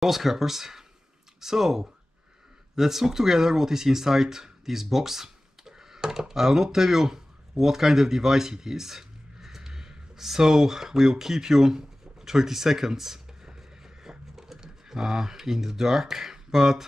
Hello scrappers. So let's look together what is inside this box. I'll not tell you what kind of device it is. So we'll keep you 30 seconds uh, in the dark. But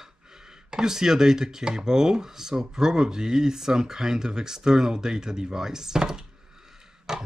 you see a data cable, so probably it's some kind of external data device.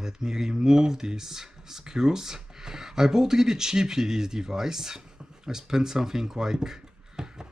Let me remove these screws. I bought really cheaply this device I spent something like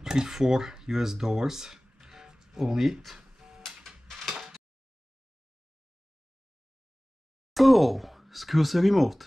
3-4 US dollars on it. So, screw the remote.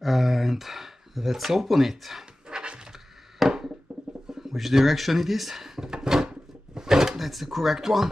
And let's open it. Which direction it is? That's the correct one.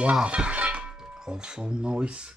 Wow, awful noise.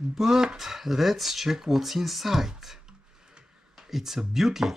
But let's check what's inside. It's a beauty.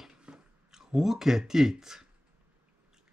Look at it.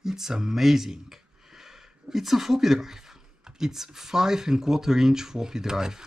It's amazing. It's a floppy drive. It's five and quarter inch floppy drive.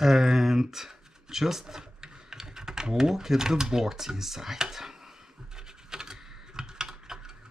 And just look at the boards inside.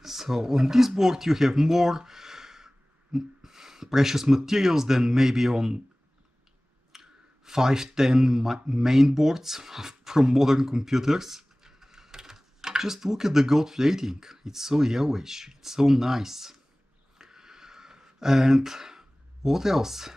So on this board you have more precious materials than maybe on 510 main boards from modern computers. Just look at the gold plating. It's so yellowish. It's so nice. And what else?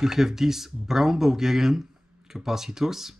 You have these brown Bulgarian capacitors.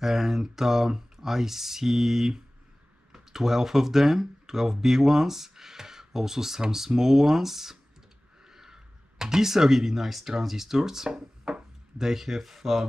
And uh, I see 12 of them, 12 big ones, also some small ones. These are really nice transistors they have uh,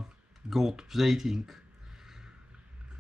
gold plating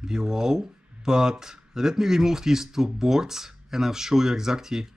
below but let me remove these two boards and I'll show you exactly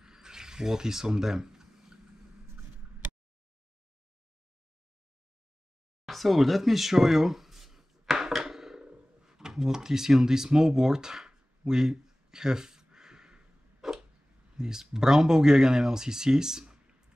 what is on them. So let me show you what is in this small board. We have these brown Bulgarian MLCCs.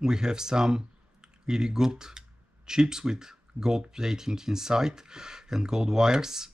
We have some really good chips with gold plating inside and gold wires.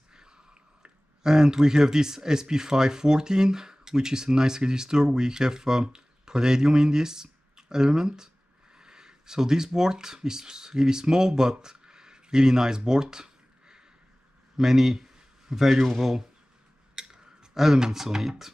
And we have this SP514, which is a nice resistor. We have uh, palladium in this element. So this board is really small, but really nice board. Many valuable elements on it.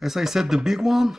As I said, the big one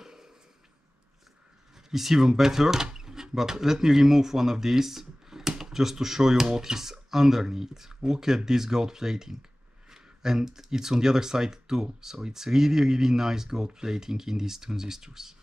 is even better, but let me remove one of these just to show you what is underneath. Look at this gold plating. And it's on the other side too. So it's really, really nice gold plating in these transistors.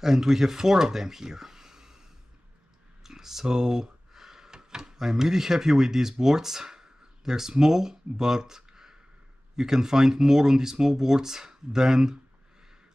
And we have four of them here. So I'm really happy with these boards. They're small, but you can find more on these small boards than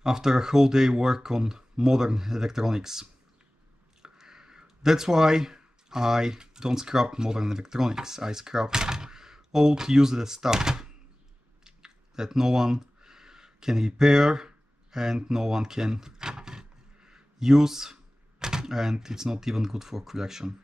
after a whole day work on modern electronics. That's why I don't scrap modern electronics. I scrap old useless stuff that no one can repair and no one can use and it's not even good for collection.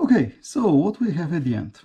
Okay, so what we have at the end.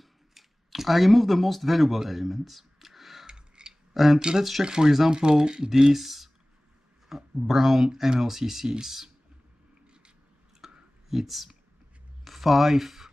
I remove the most valuable elements and let's check for example these brown MLCCs it's 5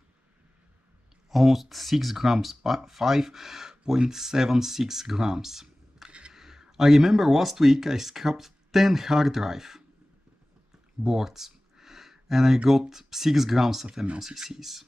almost 6 grams 5.76 grams. I remember last week I scrapped 10 hard drive boards and I got 6 grams of MLCCs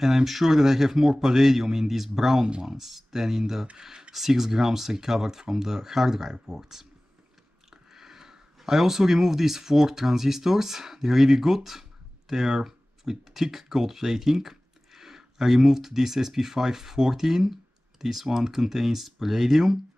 and I'm sure that I have more palladium in these brown ones than in the 6 grams recovered from the hard drive boards. I also removed these four transistors, they're really good, there with thick gold plating. I uh, removed this SP514. This one contains palladium.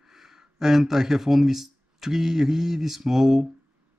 And I have only three really small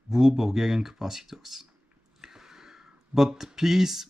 blue Bulgarian capacitors. But please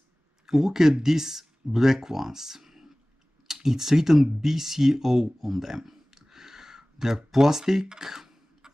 look at these black ones. It's written BCO on them. They're plastic,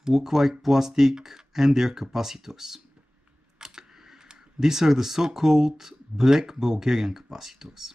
look like plastic, and they're capacitors. These are the so-called black Bulgarian capacitors.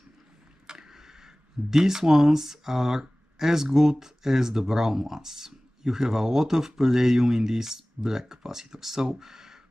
These ones are as good as the brown ones. You have a lot of palladium in these black capacitors. So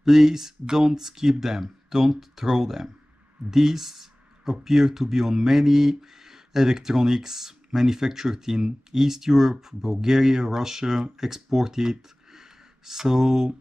please don't skip them. Don't throw them. These appear to be on many electronics manufactured in East Europe, Bulgaria, Russia, exported. So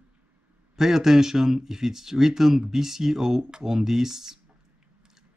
pay attention if it's written BCO on these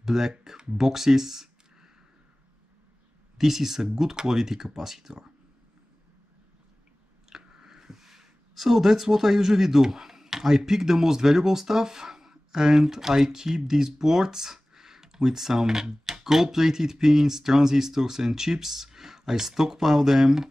black boxes. This is a good quality capacitor. So that's what I usually do. I pick the most valuable stuff and I keep these boards with some gold-plated pins, transistors and chips. I stockpile them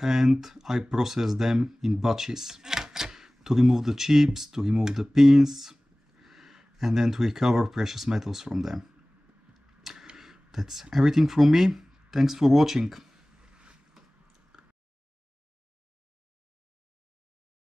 and I process them in batches to remove the chips, to remove the pins and then to recover precious metals from them. That's everything from me. Thanks for watching.